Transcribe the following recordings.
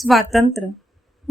स्वातंत्र्य.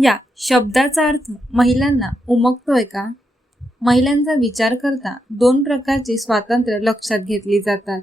या शब्दाचा अर्थ महिलांना उमगतोय का? महिलांचा विचार करता दोन प्रकारचे स्वातंत्र्य लक्षात घेतली जातात.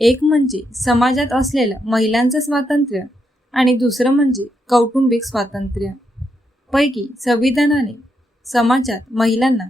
एक म्हणजे समाजात असलेलं महिलांचं स्वातंत्र्य आणि दुसरं म्हणजे कौटुंबिक स्वातंत्र्य. पैकी संविधानाने समाजात महिलांना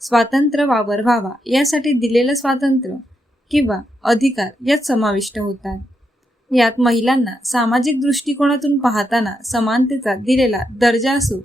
स्वातंत्र्य वावर व्हावा यासाठी दिलेलं स्वातंत्र्य किंवा अधिकार यात समाविष्ट होतात. यात महिलांना सामाजिक दृष्टिकोनातून पाहताना समानतेचा दिलेला दर्जा असो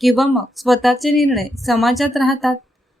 किंवा मग स्वतःचे निर्णय समाजात राहतात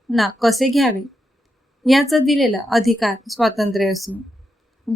ना कसे घ्यावे याचा दिलेला अधिकार स्वातंत्र्य असो.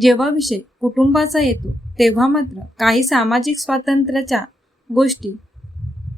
जेव्हा विषय कुटुंबाचा येतो तेव्हा मात्र काही सामाजिक स्वातंत्र्याच्या गोष्टी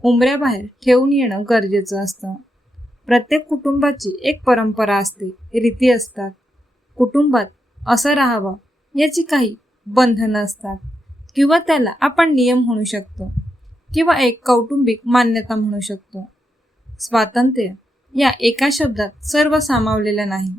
उमऱ्याबाहेर ठेवून येणं गरजेचं असतं. प्रत्येक कुटुंबाची एक परंपरा असते रीती असतात. कुटुंबात असं राहावं याची काही बंधनं असतात. किंवा त्याला आपण नियम म्हणू शकतो. किंवा एक कौटुंबिक मान्यता म्हणू शकतो. स्वातंत्र्य या एका शब्दात सर्व सामावलेलं नाही.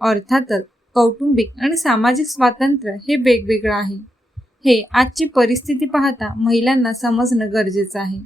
अर्थातच कौटुंबिक आणि सामाजिक स्वातंत्र्य हे वेगवेगळं आहे. हे आजची परिस्थिती पाहता महिलांना समजणं गरजेचं आहे.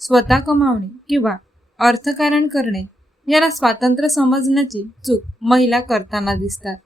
स्वतः कमावणे किंवा अर्थकारण करणे याला स्वातंत्र्य समजण्याची चूक महिला करताना दिसतात.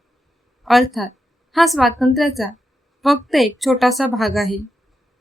अर्थात हा स्वातंत्र्याचा फक्त एक छोटासा भाग आहे.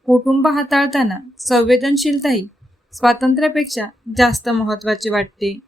कुटुंब हाताळताना संवेदनशीलताही स्वातंत्र्यापेक्षा जास्त महत्त्वाची वाटते.